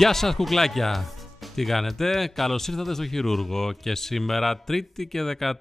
Γεια σας κουκλάκια! Τι κάνετε, καλώς ήρθατε στο χειρούργο. Και σήμερα Τρίτη και 13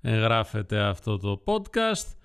εγγράφεται αυτό το podcast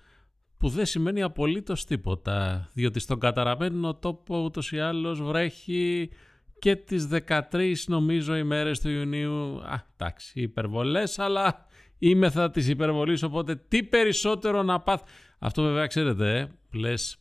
που δεν σημαίνει απολύτως τίποτα διότι στον καταραμένο τόπο ούτως ή άλλως βρέχει και τις 13 νομίζω ημέρες του Ιουνίου α, εντάξει, υπερβολές αλλά είμαι θα της υπερβολής οπότε τι περισσότερο να πάθ αυτό βέβαια ξέρετε ε, λες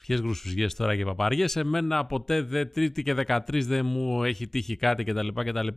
Ποιες γρουσουζιέ τώρα και παπαριές. Εμένα ποτέ δε Τρίτη και 13 δεν μου έχει τύχει κάτι κτλ. κτλ.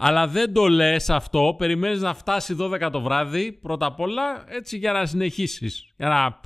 Αλλά δεν το λες αυτό. Περιμένεις να φτάσει 12 το βράδυ πρώτα απ' όλα έτσι για να συνεχίσεις. Για να.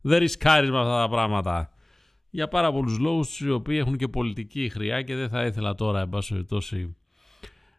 Δεν ρισκάρεις με αυτά τα πράγματα. Για πάρα πολλούς λόγους, οι οποίοι έχουν και πολιτική χρειά και δεν θα ήθελα τώρα, εν πάση περιπτώσει,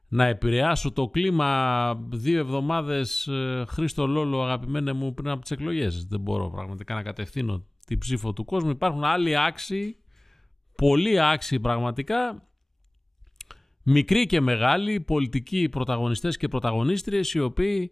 να επηρεάσω το κλίμα δύο εβδομάδες ε, Χρήστο Λόλο αγαπημένε μου πριν από τις εκλογές. Δεν μπορώ πραγματικά να κατευθύνω την ψήφο του κόσμου. Υπάρχουν άλλοι άξιοι, πολλοί άξιοι πραγματικά, μικροί και μεγάλοι, πολιτικοί πρωταγωνιστές και πρωταγωνίστριες οι οποίοι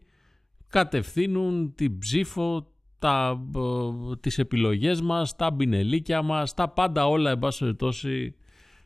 κατευθύνουν την ψήφο, τα, ε, τις επιλογές μας, τα μπινελίκια μας, τα πάντα όλα εν πάση περιπτώσει.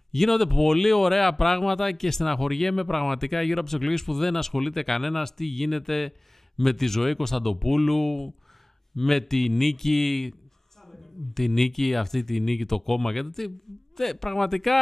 Γίνονται πολύ ωραία πράγματα και στεναχωριέμαι πραγματικά γύρω από τις εκλογές που δεν ασχολείται κανένας τι γίνεται με τη ζωή Κωνσταντοπούλου, με τη νίκη τη νίκη, αυτή τη νίκη, το κόμμα και τι, δε, πραγματικά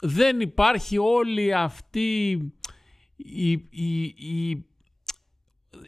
δεν υπάρχει όλη αυτή η, η, η,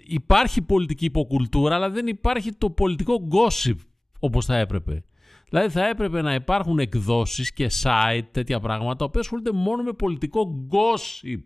υπάρχει πολιτική υποκουλτούρα αλλά δεν υπάρχει το πολιτικό gossip όπως θα έπρεπε. Δηλαδή θα έπρεπε να υπάρχουν εκδόσεις και site τέτοια πράγματα που ασχολούνται μόνο με πολιτικό gossip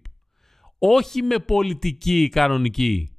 όχι με πολιτική κανονική.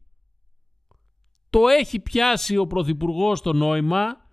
Το έχει πιάσει ο Πρωθυπουργός το νόημα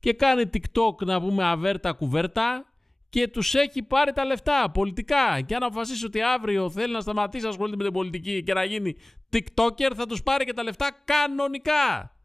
και κάνει TikTok να πούμε αβέρτα κουβέρτα και τους έχει πάρει τα λεφτά πολιτικά. Και αν αποφασίσει ότι αύριο θέλει να σταματήσει να ασχολείται με την πολιτική και να γίνει TikToker, θα τους πάρει και τα λεφτά κανονικά.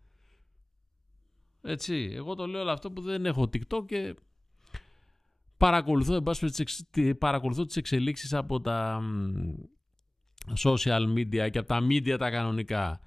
Έτσι. Εγώ το λέω όλο αυτό που δεν έχω TikTok και παρακολουθώ, παρακολουθώ τις εξελίξεις από τα social media και από τα media τα κανονικά.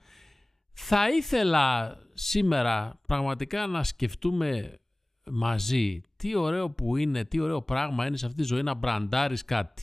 Θα ήθελα σήμερα πραγματικά να σκεφτούμε μαζί τι ωραίο που είναι, τι ωραίο πράγμα είναι σε αυτή τη ζωή να μπραντάρεις κάτι.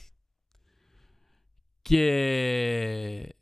Και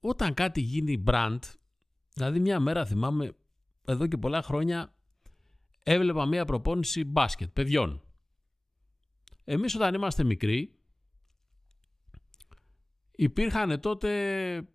όταν κάτι γίνει brand, δηλαδή μια μέρα θυμάμαι εδώ και πολλά χρόνια έβλεπα μια προπόνηση μπάσκετ παιδιών. Εμείς όταν είμαστε μικροί υπήρχαν τότε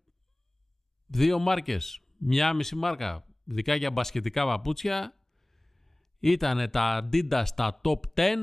δύο μάρκες μια μισή μάρκα, ειδικά για μπασκετικά παπούτσια, ήταν τα Adidas τα top 10,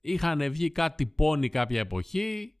είχαν βγει κάτι πόνι κάποια εποχή,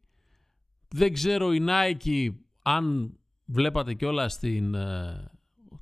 δεν ξέρω η Nike αν βλέπατε κιόλας στην, ε,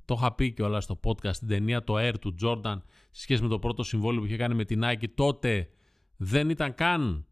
το είχα πει κιόλας στο podcast, την ταινία το Air του Jordan σε σχέση με το πρώτο συμβόλαιο που είχε κάνει με την Nike, τότε δεν ήταν καν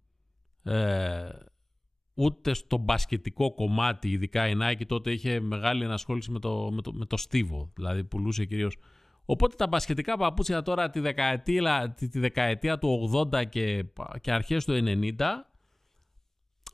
ε, ούτε στο μπασκετικό κομμάτι, ειδικά η Nike τότε είχε μεγάλη ενασχόληση με το, με το, με το στίβο, δηλαδή πουλούσε κυρίως. Οπότε τα μπασκετικά παπούτσια τώρα τη δεκαετία, τη, τη δεκαετία του 80 και, και αρχές του 90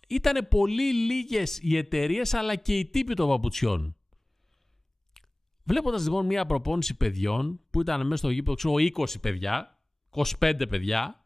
ήταν πολύ λίγες οι εταιρείες αλλά και οι τύποι των παπουτσιών. Βλέποντας λοιπόν μια προπόνηση παιδιών που ήταν μέσα στο γήπεδο, ξέρω 20 παιδιά, 25 παιδιά,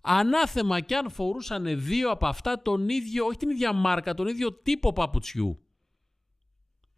Ανάθεμα κι αν φορούσαν δύο από αυτά τον ίδιο, όχι την ίδια μάρκα, τον ίδιο τύπο παπουτσιού.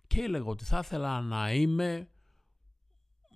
Και έλεγα ότι θα ήθελα να είμαι,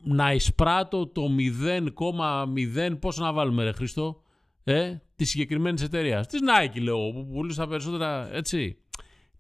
να εισπράττω το 0,0, πόσο να βάλουμε ρε Χριστό, ε, της συγκεκριμένης εταιρείας. Της Nike λέω, που πουλούσε τα περισσότερα, έτσι.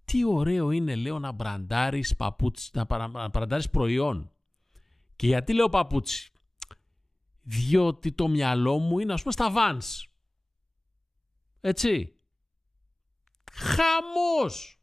Τι ωραίο είναι λέω να μπραντάρεις παπούτσι, να μπραντάρεις προϊόν. Και γιατί λέω παπούτσι; Διότι το μυαλό μου είναι ας πούμε στα Vans. Έτσι. Χαμός.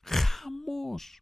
Χαμός.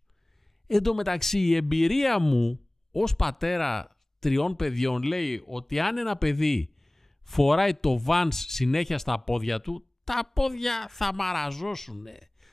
Εν τω μεταξύ η εμπειρία μου ως πατέρα τριών παιδιών λέει ότι αν ένα παιδί φοράει το Vans συνέχεια στα πόδια του, τα πόδια θα μαραζώσουν.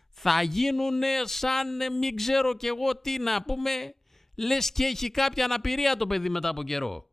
Θα γίνουν σαν μην ξέρω κι εγώ τι να πούμε Λες και έχει κάποια αναπηρία το παιδί μετά από καιρό.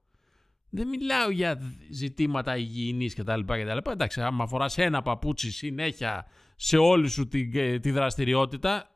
Δεν μιλάω για ζητήματα υγιεινής και τα λοιπά και τα λοιπά. Εντάξει, άμα φοράς ένα παπούτσι συνέχεια σε όλη σου τη, τη δραστηριότητα,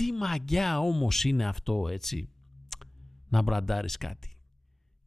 τι μαγιά όμως είναι αυτό, έτσι, να μπραντάρεις κάτι.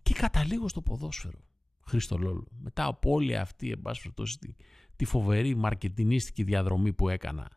Και καταλήγω στο ποδόσφαιρο, Χρήστο Λόλο. Μετά από όλη αυτή, εν πάση τη, τη φοβερή μαρκετινίστικη διαδρομή που έκανα.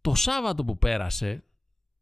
Το Σάββατο που πέρασε,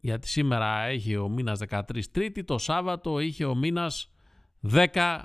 γιατί σήμερα έχει ο μήνας 13 Τρίτη, το Σάββατο είχε ο μήνας 10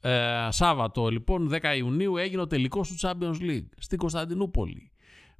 ε, Σάββατο λοιπόν 10 Ιουνίου έγινε ο τελικός του Champions League στην Κωνσταντινούπολη.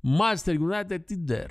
Manchester United Tinder.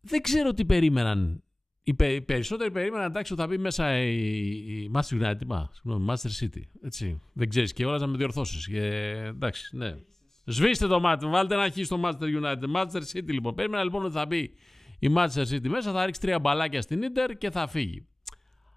Δεν ξέρω τι περίμεναν. Οι, περισσότεροι περίμεναν εντάξει ότι θα μπει μέσα η, η Manchester United, μα, συγγνώμη, Manchester City. Έτσι. Δεν ξέρεις και όλα να με διορθώσεις. εντάξει, ναι. Σβήστε το μάτι, βάλτε ένα χ στο Manchester United. Manchester City λοιπόν. Περίμενα λοιπόν ότι θα μπει η Manchester City μέσα, θα ρίξει τρία μπαλάκια στην Inter και θα φύγει.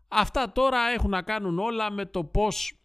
Αυτά τώρα έχουν να κάνουν όλα με το πώς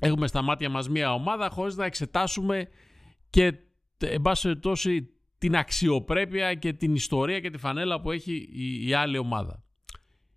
έχουμε στα μάτια μας μια ομάδα χωρίς να εξετάσουμε και εν πάση την αξιοπρέπεια και την ιστορία και τη φανέλα που έχει η, άλλη ομάδα.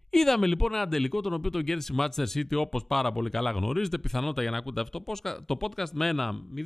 Είδαμε λοιπόν ένα τελικό τον οποίο τον κέρδισε η Manchester City όπως πάρα πολύ καλά γνωρίζετε, πιθανότητα για να ακούτε αυτό το podcast με ένα 0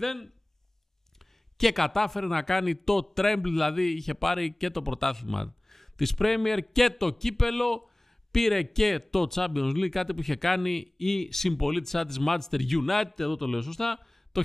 και κατάφερε να κάνει το tremble, δηλαδή είχε πάρει και το πρωτάθλημα της Premier και το κύπελο πήρε και το Champions League, κάτι που είχε κάνει η συμπολίτησά της Manchester United, εδώ το λέω σωστά, το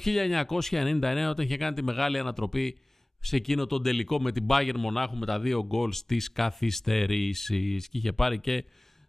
1999 όταν είχε κάνει τη μεγάλη ανατροπή σε εκείνο το τελικό με την Bayern Μονάχου με τα δύο goals της καθυστερήσης και είχε πάρει και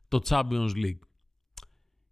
το Champions League.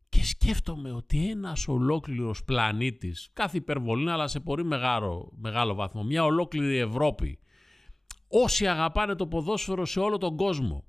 Και σκέφτομαι ότι ένας ολόκληρος πλανήτης, κάθε υπερβολή αλλά σε πολύ μεγάλο, μεγάλο βαθμό, μια ολόκληρη Ευρώπη, όσοι αγαπάνε το ποδόσφαιρο σε όλο τον κόσμο,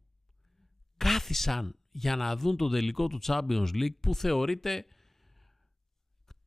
κάθισαν για να δουν το τελικό του Champions League που θεωρείται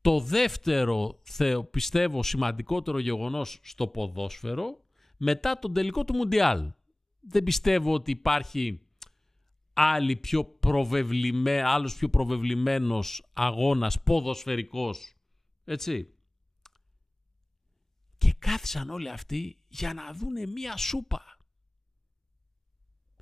το δεύτερο, πιστεύω, σημαντικότερο γεγονός στο ποδόσφαιρο μετά τον τελικό του Μουντιάλ. Δεν πιστεύω ότι υπάρχει άλλη πιο προβεβλημέ, άλλος πιο προβεβλημένος αγώνας ποδοσφαιρικός. Έτσι. Και κάθισαν όλοι αυτοί για να δούνε μία σούπα.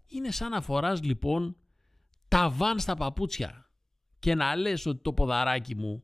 Είναι σαν να φοράς λοιπόν τα βαν στα παπούτσια και να λες ότι το ποδαράκι μου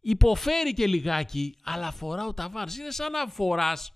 υποφέρει και λιγάκι, αλλά φοράω τα βαν. Είναι σαν να φοράς,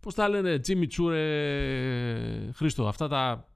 πώς τα λένε, Τζίμι Τσούρε, Χρήστο, αυτά τα,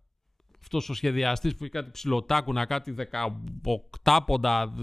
αυτός ο σχεδιαστής που έχει κάτι ψηλοτάκουνα, κάτι 18 πόντα,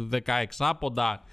16 πόντα,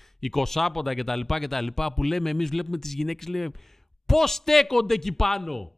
20 πόντα κτλ, κτλ. που λέμε εμείς βλέπουμε τις γυναίκες, λέμε πώς στέκονται εκεί πάνω;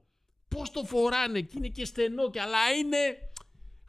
Πώς το φοράνε; Και είναι και στενό και αλλά είναι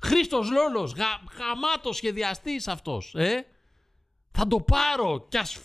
Χρήστος Λόλος, γα, γαμάτος σχεδιαστής αυτός, ε. Θα το πάρω και ας,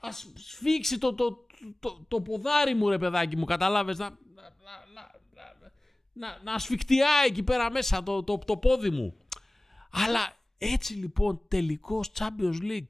ας σφίξει το, το, το, το, ποδάρι μου ρε παιδάκι μου, καταλάβες, να, να, να, να, να ασφικτιάει εκεί πέρα μέσα το, το, το πόδι μου. Αλλά έτσι λοιπόν τελικός Champions League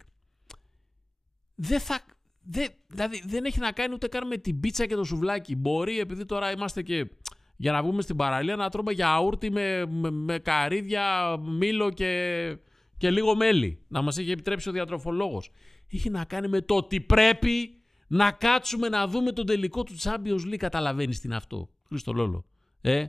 δεν θα, δεν, δηλαδή δεν έχει να κάνει ούτε καν με την πίτσα και το σουβλάκι. Μπορεί επειδή τώρα είμαστε και για να βγούμε στην παραλία να τρώμε γιαούρτι με, με, με καρύδια, μήλο και, και λίγο μέλι. Να μας έχει επιτρέψει ο διατροφολόγος. Έχει να κάνει με το ότι πρέπει να κάτσουμε να δούμε τον τελικό του Champions League. Καταλαβαίνεις τι είναι αυτό. Χρήστο Λόλο. Ε;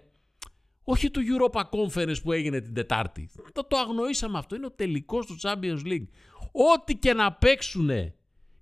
Όχι του Europa Conference που έγινε την Τετάρτη. Το, το αγνοήσαμε αυτό. Είναι ο τελικός του Champions League. Ό,τι και να παίξουνε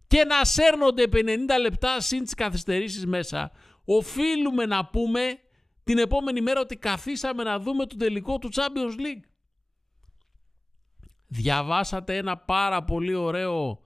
και να σέρνονται 50 λεπτά συν τις καθυστερήσεις μέσα, οφείλουμε να πούμε την επόμενη μέρα ότι καθίσαμε να δούμε το τελικό του Champions League. Διαβάσατε ένα πάρα πολύ ωραίο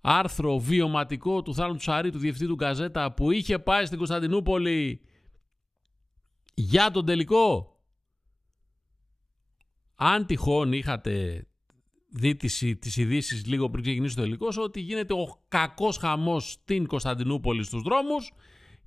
άρθρο βιωματικό του Θάνου Τσαρή, του διευθυντή του Γκαζέτα, που είχε πάει στην Κωνσταντινούπολη για τον τελικό. Αν τυχόν είχατε δει τις, ειδήσεις λίγο πριν ξεκινήσει το τελικό ότι γίνεται ο κακός χαμός στην Κωνσταντινούπολη στους δρόμους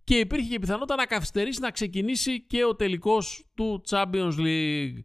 και υπήρχε και πιθανότητα να καθυστερήσει να ξεκινήσει και ο τελικός του Champions League.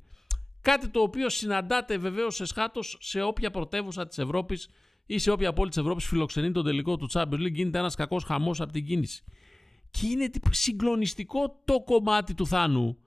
Κάτι το οποίο συναντάται βεβαίως σε σχάτως σε όποια πρωτεύουσα της Ευρώπης ή σε όποια πόλη της Ευρώπης φιλοξενεί τον τελικό του Champions League γίνεται ένας κακός χαμός από την κίνηση. Και είναι συγκλονιστικό το κομμάτι του Θάνου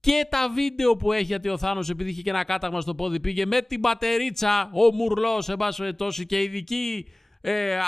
και τα βίντεο που έχει γιατί ο Θάνος επειδή είχε και ένα κάταγμα στο πόδι πήγε με την πατερίτσα ο Μουρλός σε βάση τόση και ειδική ε, α, α,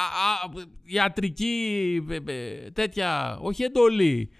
ιατρική ε, ε, τέτοια όχι εντολή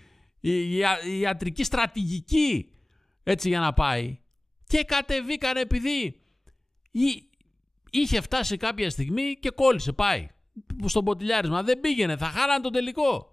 η, η, η ιατρική στρατηγική έτσι για να πάει και κατεβήκαν επειδή ή- είχε φτάσει κάποια στιγμή και κόλλησε πάει. Στον ποτηλιάρισμα δεν πήγαινε θα χάραν τον τελικό.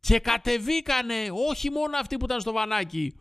Και κατεβήκανε όχι μόνο αυτοί που ήταν στο βανάκι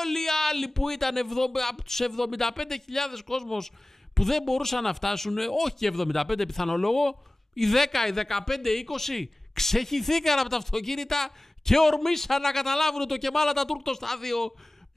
όλοι οι άλλοι που ήταν 70 από τους 75.000 κόσμος που δεν μπορούσαν να φτάσουν όχι και 75 πιθανολόγο οι 10, οι 15, οι 20 ξεχυθήκαν από τα αυτοκίνητα και ορμήσαν να καταλάβουν το Κεμάλα τα Τούρκ το στάδιο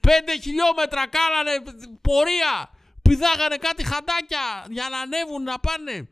5 χιλιόμετρα κάνανε πορεία πηδάγανε κάτι χαντάκια για να ανέβουν να πάνε.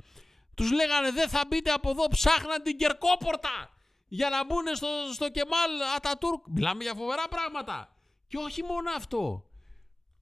Τους λέγανε δεν θα μπείτε από εδώ ψάχναν την Κερκόπορτα για να μπουν στο, στο Κεμάλ Ατατούρκ μιλάμε για φοβερά πράγματα. Και όχι μόνο αυτό.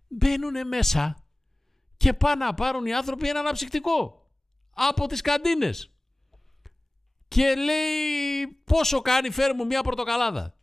Μπαίνουν μέσα και πάνε να πάρουν οι άνθρωποι ένα αναψυκτικό από τις καντίνες. Και λέει πόσο κάνει φέρε μου μια πορτοκαλάδα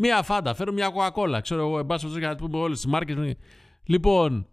μια φάντα φέρω μια κοκακόλα ξέρω εγώ εν πάση περιπτώσει, για να πούμε όλες τις μάρκες. Λοιπόν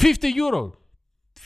50 euro.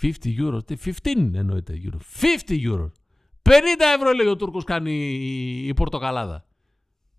50 euro, τι 15 εννοείται euro. 50 euro. 50 ευρώ λέει ο Τούρκος κάνει η, η πορτοκαλάδα.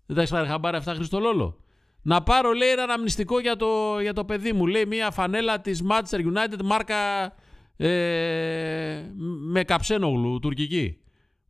Δεν τα έχεις πάρει χαμπάρι αυτά Χριστολόλο να πάρω λέει ένα αναμνηστικό για το, για το παιδί μου. Λέει μια φανέλα της Manchester United μάρκα ε, με καψένογλου τουρκική.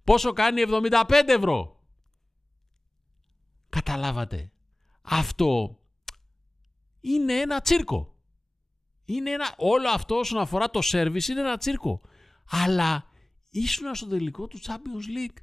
Πόσο κάνει 75 ευρώ καταλάβατε. Αυτό είναι ένα τσίρκο. Είναι ένα, όλο αυτό όσον αφορά το σέρβις είναι ένα τσίρκο. Αλλά ήσουν στο τελικό του Champions League.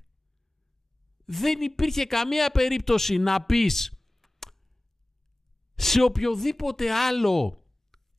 Δεν υπήρχε καμία περίπτωση να πεις σε οποιοδήποτε άλλο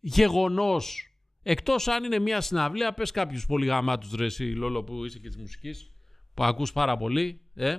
γεγονός εκτός αν είναι μια συναυλία πες κάποιους πολύ γαμάτους ρε εσύ Λόλο που είσαι και της μουσικής που ακούς πάρα πολύ ε;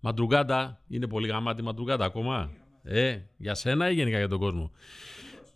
Μαντρουγκάντα είναι πολύ γαμάτη Μαντρουγκάντα ακόμα ε, για σένα ή γενικά για τον κόσμο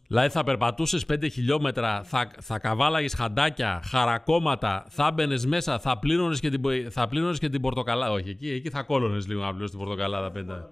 Δηλαδή θα περπατούσες 5 χιλιόμετρα, θα, θα καβάλαγες χαντάκια, χαρακόμματα, θα μπαινε μέσα, θα πλήρωνε και, την, πο- θα πλήρωνες και την πορτοκαλάδα. Όχι, εκεί, εκεί θα κόλωνες λίγο να πλήρωνε την πορτοκαλάδα. Πέντε.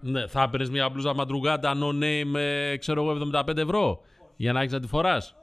Ναι, θα έπαιρνες μια μπλούζα μαντρουγκάντα no name, ε, ξέρω εγώ, 75 ευρώ για να έχεις να τη φοράς.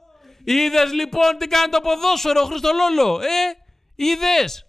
Είδες λοιπόν τι κάνει το ποδόσφαιρο, Χριστολόλο, ε! Είδες!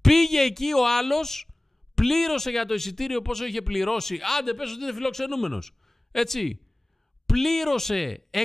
Πήγε εκεί ο άλλος, πλήρωσε για το εισιτήριο πόσο είχε πληρώσει. Άντε, πες ότι είναι φιλοξενούμενος. Έτσι. Πλήρωσε 130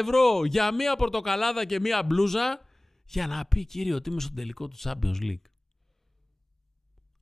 ευρώ για μία πορτοκαλάδα και μία μπλούζα για να πει κύριο ότι είμαι στο τελικό του Champions League.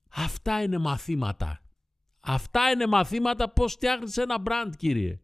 Αυτά είναι μαθήματα. Αυτά είναι μαθήματα πώς φτιάχνεις ένα brand κύριε.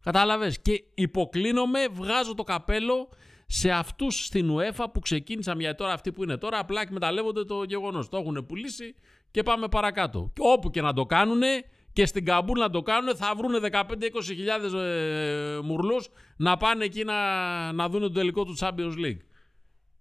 Κατάλαβες; Και υποκλίνομαι, βγάζω το καπέλο σε αυτούς στην UEFA που ξεκίνησαν για τώρα αυτοί που είναι τώρα απλά εκμεταλλεύονται το γεγονός. Το έχουν πουλήσει και πάμε παρακάτω. Και όπου και να το κάνουνε και στην Καμπούρ να το κάνουν θα βρούνε 15-20 χιλιάδες ε, μουρλούς να πάνε εκεί να, να δουν το τελικό του Champions League.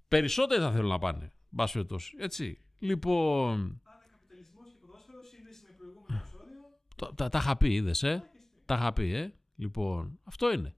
Περισσότεροι θα θέλουν να πάνε. Μπας περιπτώσει. Έτσι. Λοιπόν... Ανακαπιταλισμός και ποδόσφαιρο, σύνδεση με προηγούμενο επεισόδιο. Το- τα, τα είχα πει, είδες, ε; Τα είχα πει, ε; Λοιπόν, αυτό είναι.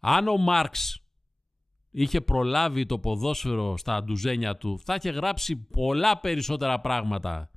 Αν ο Μάρξ είχε προλάβει το ποδόσφαιρο στα ντουζένια του, θα είχε γράψει πολλά περισσότερα πράγματα.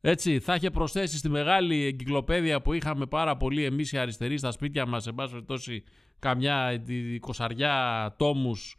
Έτσι, θα είχε προσθέσει στη μεγάλη εγκυκλοπαίδεια που είχαμε πάρα πολύ εμείς οι αριστεροί στα σπίτια μας, σε πάση περιπτώσει καμιά τη- κοσαριά τόμους,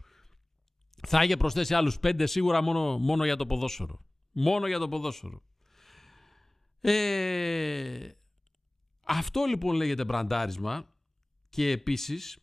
θα είχε προσθέσει άλλους πέντε σίγουρα μόνο, μόνο για το ποδόσφαιρο. Μόνο για το ποδόσφαιρο. Ε, αυτό λοιπόν λέγεται μπραντάρισμα και επίσης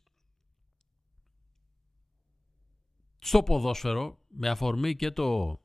στο ποδόσφαιρο με αφορμή και το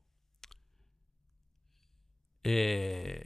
ε,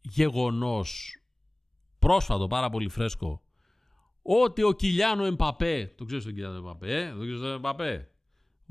γεγονός πρόσφατο πάρα πολύ φρέσκο ότι ο Κιλιάνο Εμπαπέ το ξέρεις τον Κιλιάνο Εμπαπέ ε; το ξέρεις τον Εμπαπέ;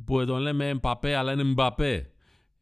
Που τον λέμε Εμπαπέ αλλά είναι Εμπαπέ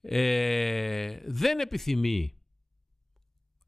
ε, δεν επιθυμεί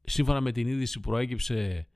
σύμφωνα με την είδηση που προέκυψε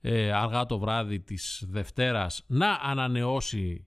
ε, αργά το βράδυ της Δευτέρας να ανανεώσει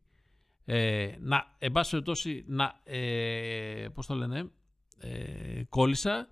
ε, να, εν πάση περιπτώσει, να, ε, πώς το λένε, ε, κόλλησα,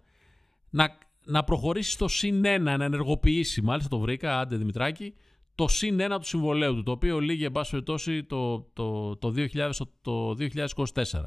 να, να προχωρήσει στο συν 1, να ενεργοποιήσει, μάλιστα το βρήκα, άντε Δημητράκη, το συν 1 του συμβολέου του, το οποίο λύγει, εν πάση περιπτώσει, το, το, το, 2000, το 2024.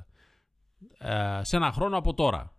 Ε, σε ένα χρόνο από τώρα.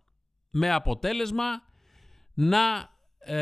Με αποτέλεσμα να ε,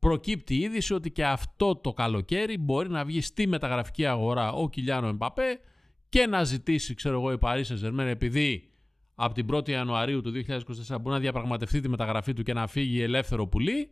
προκύπτει η είδηση ότι και αυτό το καλοκαίρι μπορεί να βγει στη μεταγραφική αγορά ο Κιλιάνο Εμπαπέ και να ζητήσει, ξέρω εγώ, η Paris Saint-Germain επειδή από την 1η Ιανουαρίου του 2024 μπορεί να διαπραγματευτεί τη μεταγραφή του και να φύγει ελεύθερο πουλί,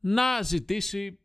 να ζητήσει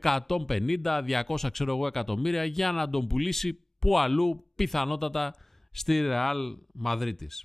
150-200 ξέρω εγώ εκατομμύρια για να τον πουλήσει που αλλού πιθανότατα στη Real Μαδρίτης.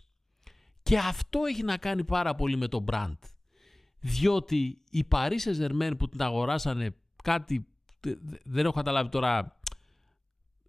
Και αυτό έχει να κάνει πάρα πολύ με το brand. Διότι οι Paris Saint-Germain που την αγοράσανε κάτι, δεν έχω καταλάβει τώρα,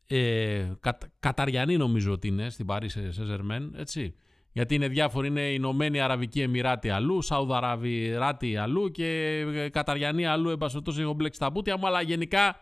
ε, Καταριανή νομίζω ότι είναι στην Paris Saint-Germain, έτσι. Γιατί είναι διάφοροι, είναι η Ηνωμένη Αραβική Εμμυράτη αλλού, Σαουδαραβιράτη αλλού και Καταριανή αλλού, εμπασχετός έχω μπλέξει τα μπούτια μου, αλλά γενικά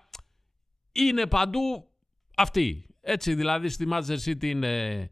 είναι παντού αυτοί. Έτσι δηλαδή στη Manchester City είναι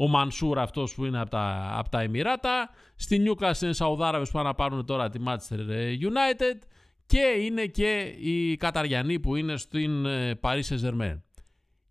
ο Μανσούρ αυτός που είναι από τα, από τα Εμμυράτα, στη Νιούκα είναι Σαουδάραβες που πάνε να πάρουν τώρα τη Manchester United και είναι και οι Καταριανοί που είναι στην ε, Paris Saint-Germain.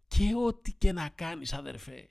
Και ό,τι και να κάνεις αδερφέ,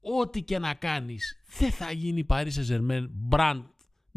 ό,τι και να κάνεις, δεν θα γίνει Paris Saint-Germain brand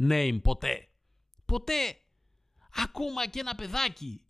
name ποτέ. Ποτέ. Ακόμα και ένα παιδάκι.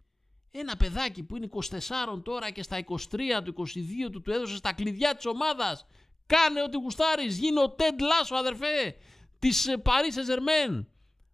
Ένα παιδάκι που είναι 24 τώρα και στα 23 του 22 του του έδωσε στα κλειδιά της ομάδας. Κάνε ό,τι γουστάρεις. Γίνε ο Τέντ Λάσο αδερφέ. Της ε, Paris Saint-Germain.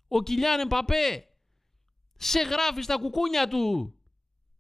Ο Κιλιάν Εμπαπέ. Σε γράφει στα κουκούνια του.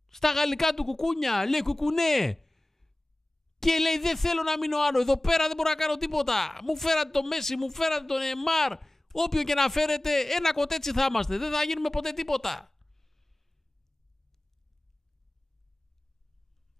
Στα γαλλικά του κουκούνια. Λέει κουκουνέ. Και λέει δεν θέλω να μείνω άλλο. Εδώ πέρα δεν μπορώ να κάνω τίποτα. Μου φέρατε το Μέση, μου φέρατε τον Εμάρ. Όποιο και να φέρετε, ένα κοτέτσι θα είμαστε. Δεν θα γίνουμε ποτέ τίποτα.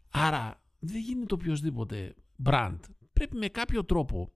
Άρα δεν γίνεται οποιοδήποτε brand. Πρέπει με κάποιο τρόπο.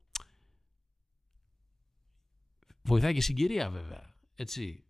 Βοηθάει και συγκυρία βέβαια. Έτσι.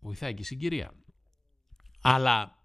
Βοηθάει και συγκυρία. Αλλά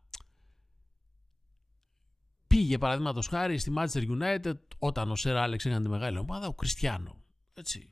Πήγε παραδείγματος χάρη στη Manchester United όταν ο Σερ Άλεξ έκανε τη μεγάλη ομάδα, ο Κριστιανό. Έτσι.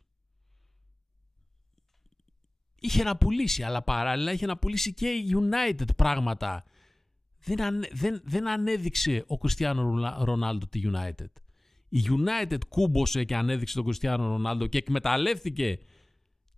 Είχε να πουλήσει, αλλά παράλληλα είχε να πουλήσει και η United πράγματα. Δεν, δεν, δεν ανέδειξε ο Κριστιανό Ρονάλντο τη United. Η United κούμπωσε και ανέδειξε τον Κριστιανό Ρονάλντο και εκμεταλλεύτηκε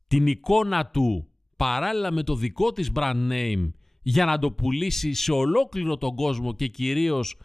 την εικόνα του παράλληλα με το δικό της brand name για να το πουλήσει σε ολόκληρο τον κόσμο και κυρίως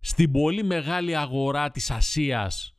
στην πολύ μεγάλη αγορά της Ασίας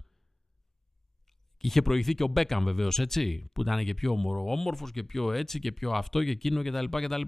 είχε προηγηθεί και ο Μπέκαμ βεβαίως, έτσι, που ήταν και πιο όμορφος και πιο έτσι και πιο αυτό και εκείνο κτλ. κτλ.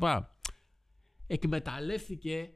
Εκμεταλλεύτηκε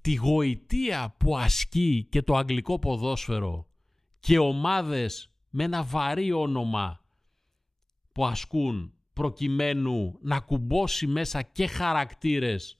τη γοητεία που ασκεί και το αγγλικό ποδόσφαιρο και ομάδες με ένα βαρύ όνομα που ασκούν προκειμένου να κουμπώσει μέσα και χαρακτήρες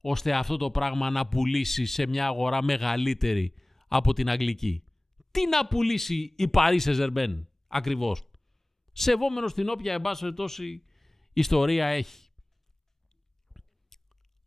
ώστε αυτό το πράγμα να πουλήσει σε μια αγορά μεγαλύτερη από την Αγγλική. Τι να πουλήσει η Paris Saint-Germain ακριβώς; Σεβόμενος την όποια εμπάσχευε τόση ιστορία έχει.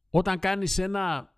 Όταν κάνεις ένα...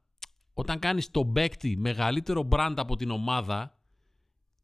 Όταν κάνεις το παίκτη μεγαλύτερο brand από την ομάδα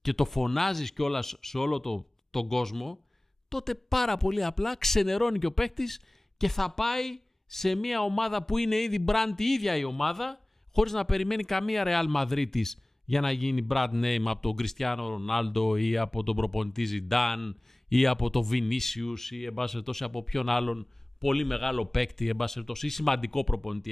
και το φωνάζεις κιόλας σε όλο το, τον κόσμο, τότε πάρα πολύ απλά ξενερώνει και ο παίκτης και θα πάει σε μια ομάδα που είναι ήδη brand η ίδια η ομάδα, χωρίς να περιμένει καμία Real Madrid για να γίνει brand name από τον Cristiano Ronaldo ή από τον προπονητή Zidane ή από τον Vinicius ή εν από ποιον άλλον πολύ μεγάλο παίκτη, εν ή σημαντικό προπονητή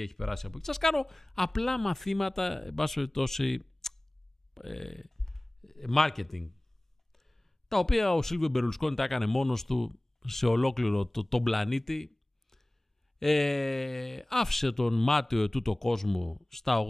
έχει περάσει από εκεί. Σας κάνω απλά μαθήματα, εν ε, marketing, τα οποία ο Σίλβιο Μπερλουσκόνη τα έκανε μόνος του σε ολόκληρο το, τον πλανήτη ε, άφησε τον μάτιο το κόσμο στα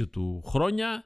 86 του χρόνια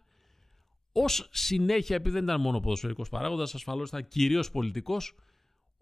ως συνέχεια, επειδή δεν ήταν μόνο ποδοσφαιρικός παράγοντας, ασφαλώς ήταν κυρίως πολιτικός,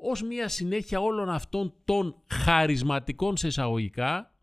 ως μια συνέχεια όλων αυτών των χαρισματικών σε εισαγωγικά,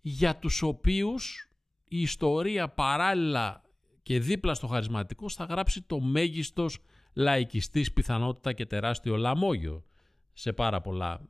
για τους οποίους η ιστορία παράλληλα και δίπλα στο χαρισματικό θα γράψει το μέγιστος λαϊκιστής πιθανότητα και τεράστιο λαμόγιο σε πάρα πολλά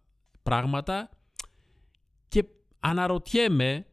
πράγματα. Και αναρωτιέμαι,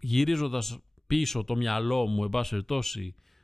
γυρίζοντας πίσω το μυαλό μου, εν πάση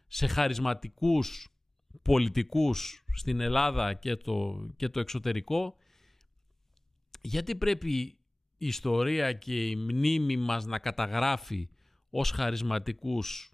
σε χαρισματικούς πολιτικούς στην Ελλάδα και το, και το εξωτερικό, γιατί πρέπει η ιστορία και η μνήμη μας να καταγράφει ως χαρισματικούς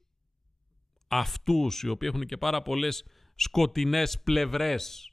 αυτούς οι οποίοι έχουν και πάρα πολλές σκοτεινές πλευρές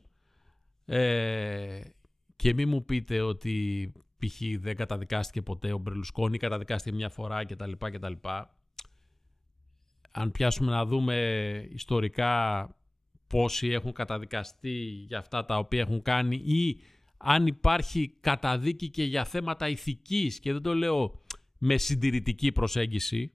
ε, και μη μου πείτε ότι π.χ. δεν καταδικάστηκε ποτέ ο Μπρελουσκόνη, καταδικάστηκε μια φορά κτλ. κτλ. Αν πιάσουμε να δούμε ιστορικά πόσοι έχουν καταδικαστεί για αυτά τα οποία έχουν κάνει ή αν υπάρχει καταδίκη και για θέματα ηθικής και δεν το λέω με συντηρητική προσέγγιση,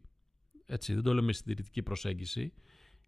έτσι δεν το λέω με συντηρητική προσέγγιση,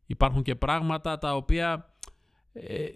υπάρχουν και πράγματα τα οποία ε,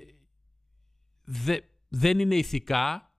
δε, δεν είναι ηθικά,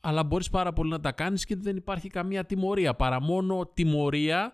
αλλά μπορείς πάρα πολύ να τα κάνεις και δεν υπάρχει καμία τιμωρία, παρά μόνο τιμωρία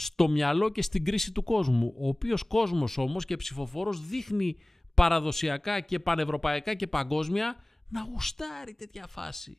στο μυαλό και στην κρίση του κόσμου. Ο οποίος κόσμος όμως και ψηφοφόρος δείχνει παραδοσιακά και πανευρωπαϊκά και παγκόσμια να γουστάρει τέτοια φάση.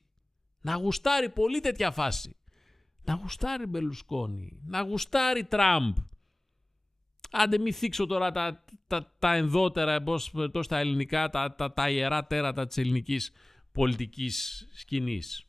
Να γουστάρει πολύ τέτοια φάση. Να γουστάρει Μπελουσκόνη. Να γουστάρει Τραμπ. Άντε μη θίξω τώρα τα, τα, τα ενδότερα, εμπός, τα ελληνικά, τα, τα, τα ιερά τέρατα της ελληνικής πολιτικής σκηνής.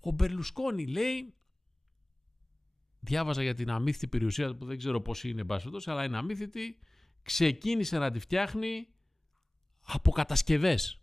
Ο Μπερλουσκόνη λέει, διάβαζα για την αμύθιτη περιουσία που δεν ξέρω πώς είναι εμπάσχετος, αλλά είναι αμύθιτη, ξεκίνησε να τη φτιάχνει από κατασκευές.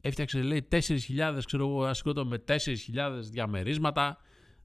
Έφτιαξε λέει 4.000, ξέρω εγώ, ασχολούνται με 4.000 διαμερίσματα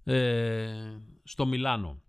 ε, στο Μιλάνο.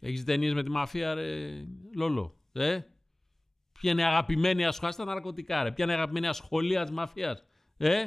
Έχεις ταινίες με τη μαφία, ρε, Λόλο. Ε; Ποια είναι η αγαπημένη ασχολία στα ναρκωτικά, ρε. Ποια είναι η αγαπημένη ασχολία της μαφίας. Ε;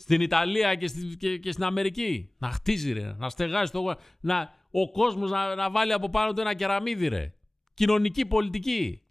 Στην Ιταλία και, στη, και, και, στην Αμερική. Να χτίζει, ρε. Να στεγάζει το. Να, ο κόσμος να, να βάλει από πάνω του ένα κεραμίδι, ρε. Κοινωνική πολιτική.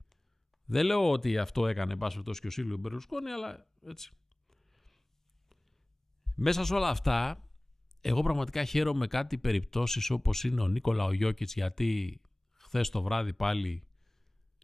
Δεν λέω ότι αυτό έκανε πάσο τόσο και ο Σίλιο Μπερλουσκόνη, αλλά έτσι. Μέσα σε όλα αυτά, εγώ πραγματικά χαίρομαι κάτι περιπτώσεις όπως είναι ο Νίκολα ο Γιώκητς, γιατί χθες το βράδυ πάλι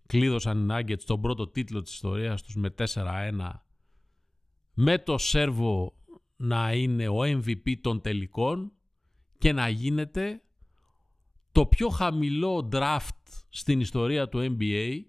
κλείδωσαν οι Nuggets τον πρώτο τίτλο της ιστορίας τους με 4-1 με το Σέρβο να είναι ο MVP των τελικών και να γίνεται το πιο χαμηλό draft στην ιστορία του NBA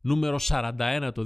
νούμερο 41 το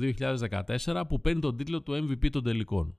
2014 που παίρνει τον τίτλο του MVP των τελικών.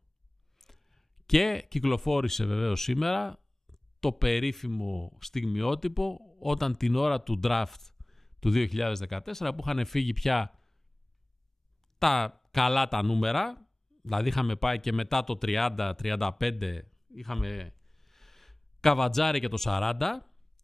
Και κυκλοφόρησε βεβαίως σήμερα το περίφημο στιγμιότυπο όταν την ώρα του draft του 2014 που είχαν φύγει πια τα καλά τα νούμερα δηλαδή είχαμε πάει και μετά το 30-35 είχαμε καβατζάρι και το 40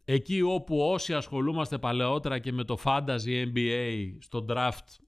εκεί όπου όσοι ασχολούμαστε παλαιότερα και με το Fantasy NBA στο draft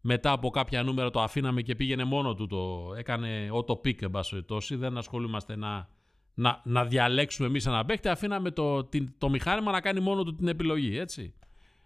μετά από κάποια νούμερα το αφήναμε και πήγαινε μόνο του το έκανε auto pick εν πάση δεν ασχολούμαστε να, να, να διαλέξουμε εμείς ένα παίχτη αφήναμε το, την, το μηχάνημα να κάνει μόνο του την επιλογή έτσι.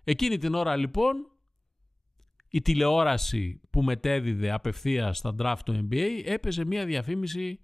Εκείνη την ώρα λοιπόν η τηλεόραση που μετέδιδε απευθείας στα draft του NBA έπαιζε μια διαφήμιση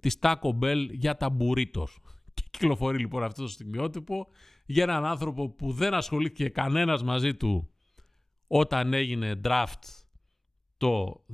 της Taco Bell για τα burritos και κυκλοφορεί λοιπόν αυτό το στιγμιότυπο για έναν άνθρωπο που δεν ασχολήθηκε κανένας μαζί του όταν έγινε draft το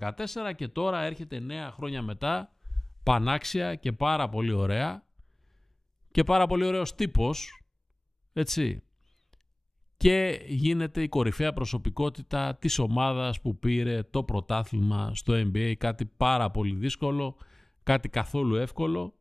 2014 και τώρα έρχεται 9 χρόνια μετά πανάξια και πάρα πολύ ωραία και πάρα πολύ ωραίος τύπος έτσι και γίνεται η κορυφαία προσωπικότητα της ομάδας που πήρε το πρωτάθλημα στο NBA κάτι πάρα πολύ δύσκολο κάτι καθόλου εύκολο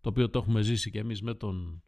το οποίο το έχουμε ζήσει και εμείς με τον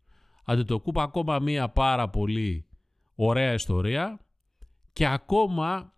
Αντιτοκούπα. Ακόμα μία πάρα πολύ ωραία ιστορία και ακόμα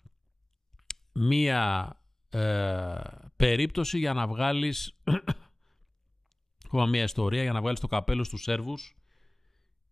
μία ε, περίπτωση για να βγάλεις ακόμα μία ιστορία για να βγάλεις το καπέλο στους Σέρβους.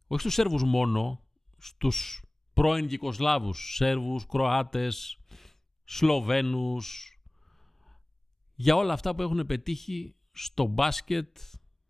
Όχι στους Σέρβους μόνο στους πρώην Γικοσλάβους Σέρβους, Κροάτες Σλοβαίνους για όλα αυτά που έχουν πετύχει στο μπάσκετ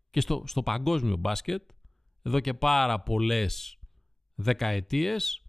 και στο, στο παγκόσμιο μπάσκετ εδώ και πάρα πολλές δεκαετίες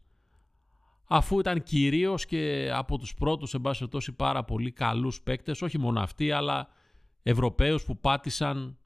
αφού ήταν κυρίως και από τους πρώτους εν πάση τόσο πάρα πολύ καλούς παίκτες, όχι μόνο αυτοί αλλά Ευρωπαίους που πάτησαν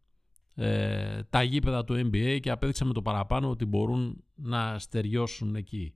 ε, τα γήπεδα του NBA και απέδειξαν με το παραπάνω ότι μπορούν να στεριώσουν εκεί.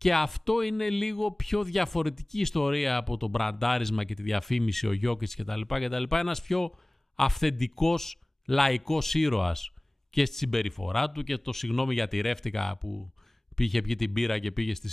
Και αυτό είναι λίγο πιο διαφορετική ιστορία από το μπραντάρισμα και τη διαφήμιση, ο Γιώκητς κτλ. κτλ. Ένας πιο αυθεντικός λαϊκός ήρωας και στη συμπεριφορά του και το συγγνώμη για τη ρεύτηκα που πήγε πιει την πύρα και πήγε στη,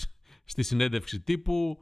στη συνέντευξη τύπου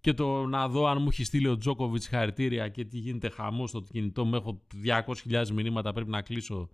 και το να δω αν μου έχει στείλει ο Τζόκοβιτς χαρητήρια και τι γίνεται χαμό στο κινητό μου. Έχω 200.000 μηνύματα, πρέπει να κλείσω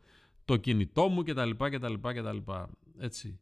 το κινητό μου κτλ. κτλ, κτλ. Έτσι.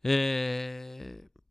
Ε,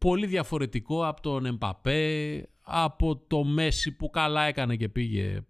πολύ διαφορετικό από τον Εμπαπέ, από το Μέση που καλά έκανε και πήγε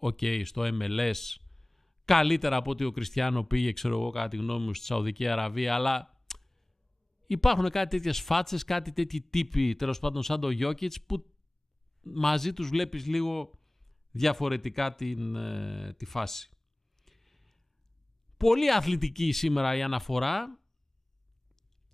okay, στο MLS καλύτερα από ότι ο Κριστιανό πήγε, ξέρω εγώ, κατά τη γνώμη μου, στη Σαουδική Αραβία, αλλά υπάρχουν κάτι τέτοιες φάτσες, κάτι τέτοιοι τύποι, τέλος πάντων σαν το Γιώκητς, που μαζί τους βλέπεις λίγο διαφορετικά την, ε, τη φάση. Πολύ αθλητική σήμερα η αναφορά.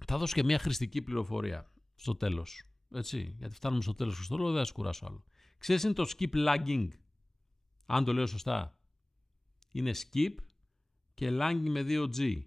Θα δώσω και μια χρηστική πληροφορία στο τέλος. Έτσι, γιατί φτάνουμε στο τέλος του δεν θα σε κουράσω άλλο. Ξέρεις είναι το skip lagging. Αν το λέω σωστά. Είναι skip και lagging με 2G.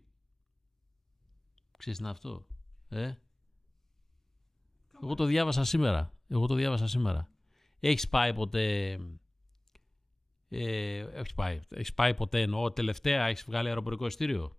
Ξέρεις είναι αυτό. Ε; Εγώ το διάβασα σήμερα. Εγώ το διάβασα σήμερα. Έχεις πάει ποτέ... Ε, έχεις πάει. Έχεις πάει ποτέ εννοώ τελευταία. Έχεις βγάλει αεροπορικό ειστήριο;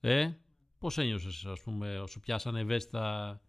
Ε; Πώς ένιωσες ας πούμε όσο πιάσανε ευαίσθητα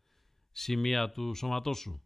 σημεία του σώματός σου.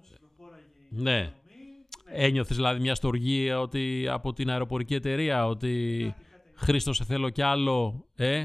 Όσο προχώραγε η Ναι. οικονομία, Ένιωθες δηλαδή μια στοργία ότι, από την αεροπορική εταιρεία ότι Χρήστο σε θέλω κι άλλο. Ε;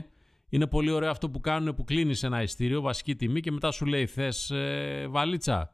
Είναι πολύ ωραίο αυτό που κάνουν που κλείνεις ένα ειστήριο, βασική τιμή και μετά σου λέει θες ε, βαλίτσα.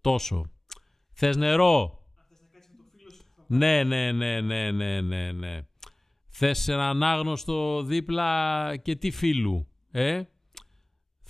Τόσο. Θες νερό. αν θες να κάτσεις με το φίλο σου που θα Ναι, ναι, ναι, ναι, ναι, ναι, ναι. Θες έναν άγνωστο δίπλα και τι φίλου. Ε;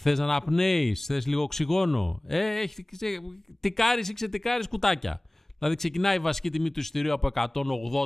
Θες να αναπνέεις, θες λίγο οξυγόνο. Ε, έχει, ξε- τικάρεις ή ξετικάρεις κουτάκια. Δηλαδή ξεκινάει η βασική τιμή του εισιτηρίου από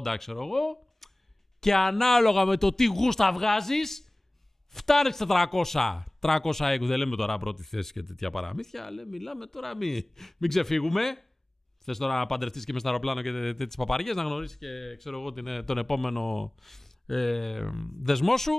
180 ξέρω εγώ και ανάλογα με το τι γούστα βγάζεις φτάνει στα 400. 300 έγκου. Δεν λέμε τώρα πρώτη θέση και τέτοια παραμύθια, αλλά μιλάμε τώρα μην, μην ξεφύγουμε. Θες τώρα να παντρευτείς και μες στο αεροπλάνο και τι παπαριές, να γνωρίσεις και ξέρω εγώ την, τον επόμενο ε, δεσμό σου.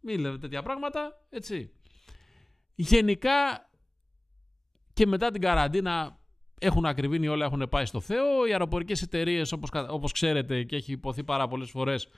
Μην λέμε τέτοια πράγματα. Έτσι. Γενικά και μετά την καραντίνα έχουν ακριβήνει όλα, έχουν πάει στο Θεό. Οι αεροπορικές εταιρείες, όπως, κα- όπως ξέρετε και έχει υποθεί πάρα πολλές φορές,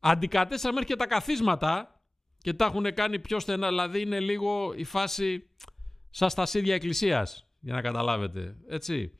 αντικατέστησαν μέχρι και τα καθίσματα και τα έχουν κάνει πιο στενά. Δηλαδή είναι λίγο η φάση σαν στασίδια εκκλησίας, για να καταλάβετε. Έτσι.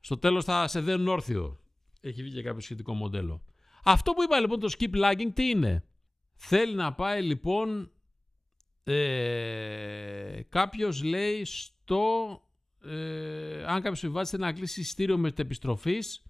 Στο τέλος θα σε δένουν όρθιο. Έχει βγει και κάποιο σχετικό μοντέλο. Αυτό που είπα λοιπόν το skip lagging τι είναι; Θέλει να πάει λοιπόν ε, κάποιος λέει στο ε, αν κάποιος συμβάζει θέλει να κλείσει εισιτήριο μετεπιστροφής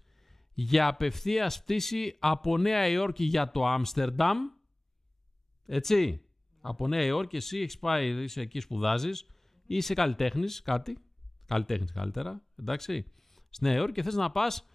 για απευθείας πτήση από Νέα Υόρκη για το Άμστερνταμ. Έτσι. Από Νέα Υόρκη εσύ έχεις πάει είσαι εκεί σπουδάζεις ή είσαι καλλιτέχνης κάτι. Καλλιτέχνης καλύτερα εντάξει. Στη Νέα Υόρκη και θες να πας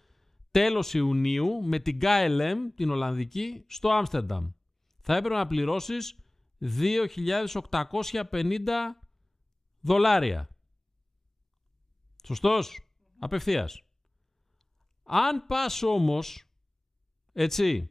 τέλος Ιουνίου με την KLM την Ολλανδική στο Άμστερνταμ. Θα έπρεπε να πληρώσεις 2.850 δολάρια. Σωστός; Απευθείας. Αν πας όμως, έτσι,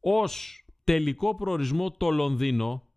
ως τελικό προορισμό το Λονδίνο,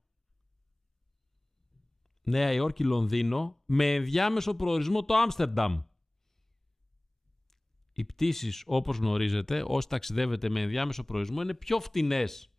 Νέα Υόρκη Λονδίνο, με ενδιάμεσο προορισμό το Άμστερνταμ. Οι πτήσεις, όπως γνωρίζετε, όσοι ταξιδεύετε με ενδιάμεσο προορισμό, είναι πιο φτηνές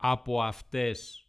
από αυτές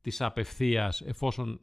της απευθείας, εφόσον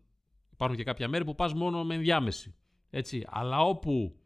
υπάρχουν και κάποια μέρη που πας μόνο με ενδιάμεση. Έτσι. Αλλά όπου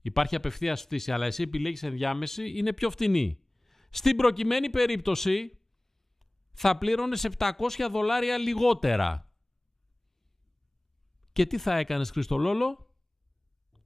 υπάρχει απευθείας πτήση, αλλά εσύ επιλέγεις ενδιάμεση, είναι πιο φτηνή. Στην προκειμένη περίπτωση θα πλήρωνες 700 δολάρια λιγότερα. Και τι θα έκανες Χριστολόλο;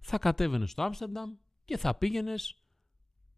Θα κατέβαινες στο Άμστερνταμ και θα πήγαινες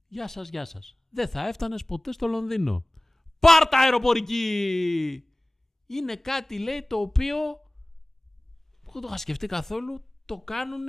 Γεια σας, γεια σας. Δεν θα έφτανες ποτέ στο Λονδίνο. Πάρτα αεροπορική! Είναι κάτι λέει το οποίο δεν το είχα σκεφτεί καθόλου. Το κάνουν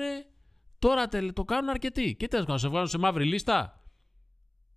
τώρα τελε- το κάνουν αρκετοί. Και τι να σε βγάλουν σε μαύρη λίστα.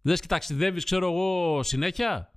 Δες και ταξιδεύεις ξέρω εγώ συνέχεια.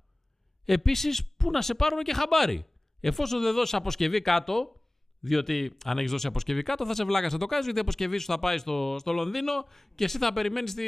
Επίσης που να σε πάρουν και χαμπάρι. Εφόσον δεν δώσεις αποσκευή κάτω, διότι αν έχεις δώσει αποσκευή κάτω θα σε βλάκα να το κάνεις, γιατί η αποσκευή σου θα πάει στο, στο Λονδίνο και εσύ θα περιμένεις τη,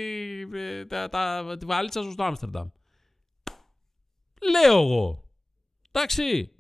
ε, τα, τα- τη βαλίτσα σου στο Άμστερνταμ. Λέω εγώ. Εντάξει.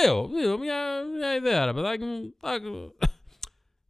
Λέω. Λέω μια, μια ιδέα, ρε παιδάκι μου. Εντάξει.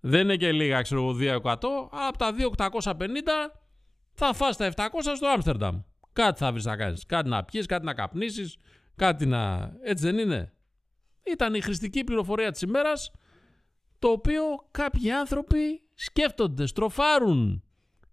Δεν είναι και λίγα, ξέρω εγώ, 2%. Αλλά από τα 2.850 θα φας τα 700 στο Άμστερνταμ. Κάτι θα βρεις να κάνεις. Κάτι να πιείς, κάτι να καπνίσεις, κάτι να... Έτσι δεν είναι. Ήταν η χρηστική πληροφορία της ημέρας, το οποίο κάποιοι άνθρωποι σκέφτονται, στροφάρουν,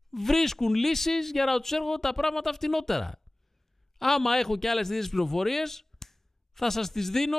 βρίσκουν λύσεις για να τους έρχονται τα πράγματα φτηνότερα. Άμα έχω και άλλες τέτοιες πληροφορίες, θα σας τις δίνω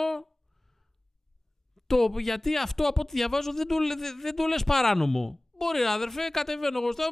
το, γιατί αυτό από ό,τι διαβάζω δεν το, λέ- δεν, δεν το λες παράνομο. Μπορεί αδερφέ, κατεβαίνω εγώ στο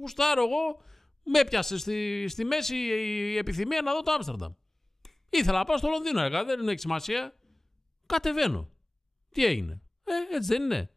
γουστάρω εγώ, με έπιασε στη, στη μέση η επιθυμία να δω το Άμστερνταμ. Ήθελα να πάω στο Λονδίνο, έργα, δεν έχει σημασία. Κατεβαίνω. Τι έγινε; Ε, έτσι δεν είναι.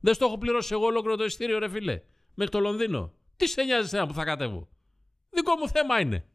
Δεν στο έχω πληρώσει εγώ ολόκληρο το ειστήριο, ρε φίλε. Μέχρι το Λονδίνο. Τι σε νοιάζει εσένα που θα κατέβω; Δικό μου θέμα είναι.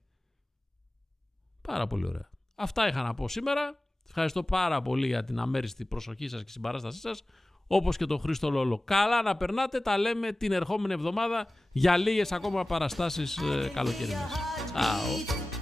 Πάρα πολύ ωραία. Αυτά είχα να πω σήμερα. Ευχαριστώ πάρα πολύ για την αμέριστη προσοχή σας και συμπαράστασή σας. Όπως και τον Χρήστο Λόλο. Καλά να περνάτε. Τα λέμε την ερχόμενη εβδομάδα για λίγες ακόμα παραστάσεις ε, καλοκαιρινές. Ciao.